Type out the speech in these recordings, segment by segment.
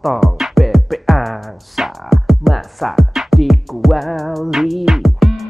potong bebek angsa masak di kuali.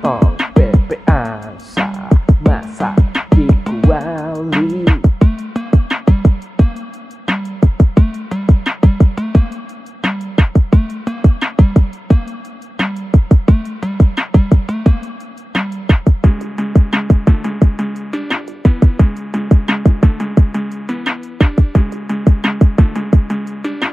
Tong.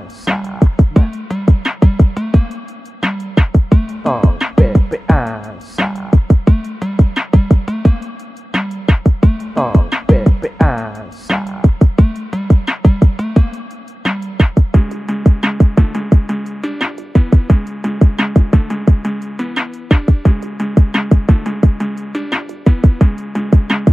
hands.